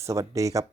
สวัสดีครับ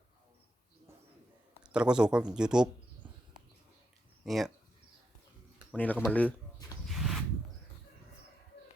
ตอนเราก็สู่ช่อง YouTube เนี่ย วันนี้เราก็มาลื้อ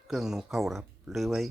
เครื่องหนูเข้าครับ ลื้อไว้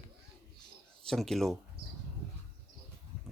ช่างกิโล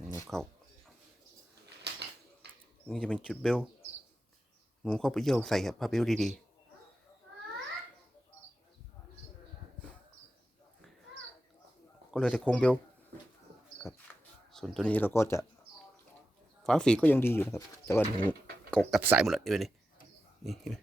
หนูเข้า นี่จะเป็นจุดเบล หนูเข้าไปเยี่ยวใส่ครับผ้าเบลดีๆ ก็เลยแต่โครงเบล ส่วนตัวนี้เราก็จะฝาฝีก็ยังดีอยู่นะครับ แต่ว่าหนูกกัดสายหมดเลยเห็นไหมนี่เห็นไหม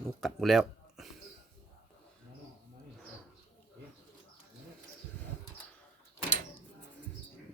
หนูกัดหมดแล้ว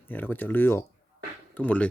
เนี่ยเราก็จะลื้อออกทั้งหมดเลย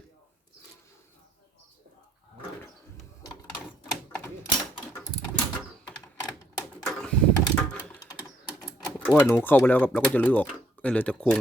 เพราะว่าหนูเข้าไปแล้วครับเราก็จะลื้อออกให้เหลือแต่โครง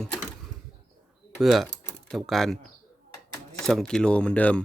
พื่อทำการชั่งกิโลเหมือนเดิม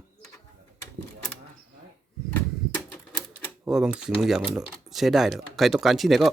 เพราะว่าบางสิ่งบางอย่างมันใช้ได้นะใครต้องการที่ไหนก็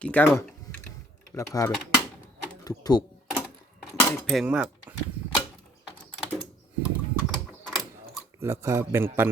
กินกลางมาราคาแบบถูกๆ ไม่แพงมาก ราคาแบ่งปัน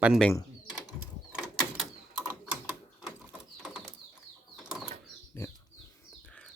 ปันแบ่ง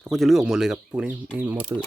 เราก็จะลื้อออกหมดเลยครับพวกนี้นี่มอเตอร์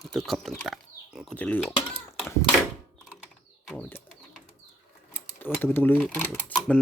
มอเตอร์ขับต่างๆเราก็จะลื้อออกเพราะมันจะว่าทำไมต้องลื้อมัน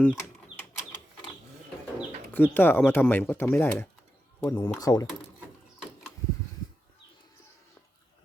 คือถ้าเอามาทำใหม่มันก็ทำไม่ได้นะเพราะว่าหนูมาเข้าแล้ว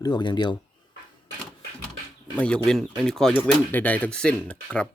ลื้อออกอย่างเดียว ไม่ยกเว้นไม่มีข้อยกเว้นใด ๆ ทั้งสิ้นนะครับ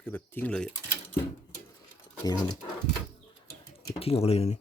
คือแบบทิ้งเลยอะนี่ครับเก็บทิ้งออกเลยนะนี่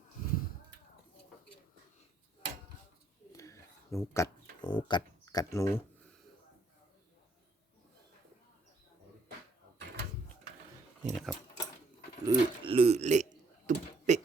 หนูกัดหนูกัดกัดหนูนี่นะครับลือลือเละตุ๊บเป๊ะ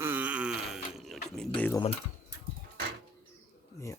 อืมจะมีเบรกของมัน เนี่ย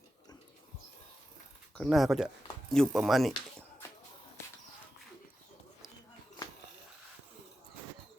ข้างหน้าก็จะอยู่ประมาณนี้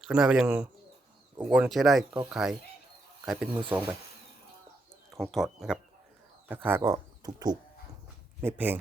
ข้างหน้าก็ยังวนใช้ได้ก็ขายขายเป็นมือสองไป ของถอดนะครับ ราคาก็ถูกๆ ไม่แพง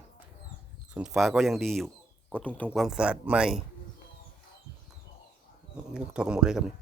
ส่วนฟ้าก็ยังดีอยู่ ก็ต้องทำความสะอาดใหม่นี่ถอดหมดเลยครับนี่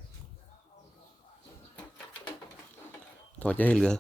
ถอดจะให้เหลือ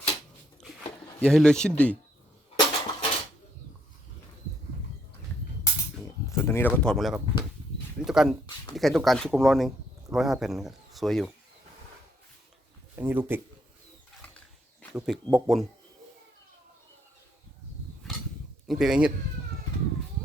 อย่าให้เหลือชิ้นดี ส่ วนตรงนี้เราก็ถอดหมดแล้วครับ นี่ต้องการนี่ใครต้องการชุดกลมร้อนนึงร้อยห้าแผ่นครับสวยอยู่ อันนี้ลูกผิกลูกผิกบล็อกบน นี่เป็นไอ้เงี้ย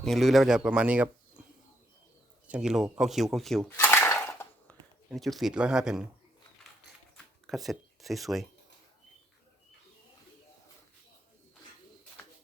นี่ลื้อแล้วจะประมาณนี้ครับช่างกิโลเข้าคิวเข้าคิว อันนี้ชุดฟีดร้อยห้าแผ่น คัดเสร็จสวยๆ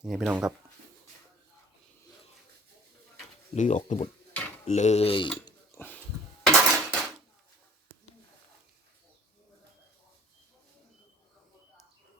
นี่พี่น้องครับ ลื้อออกทั้งหมดเลย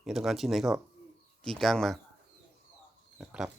มีต้องการชิ้นไหนก็กีกลางมานะครับ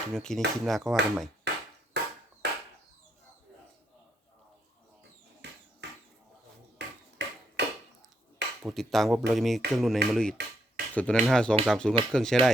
คลิปนี้คลิปนี้คลิปหน้าก็ว่ากันใหม่โปรดติดตามว่าเราจะมีเครื่องรุ่นไหนมาลุยอีกส่วนตัวนั้นห้าสองสามศูนย์กับเครื่องใช้ได้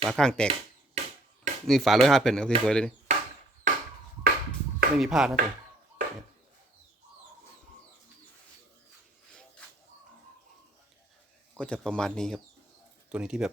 ฝาข้างแตก นี่ฝาร้อยห้าแผ่นครับสวยๆเลยนี่ไม่มีพลาดนะตัวก็จะประมาณนี้ครับ ตัวนี้ที่แบบ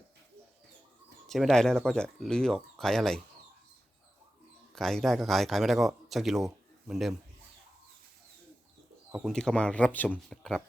ใช้ไม่ได้แล้วเราก็จะลื้อออกขายอะไร ขายได้ก็ขาย ขายไม่ได้ก็ช่างกิโลเหมือนเดิม ขอบคุณที่เข้ามารับชมนะครับ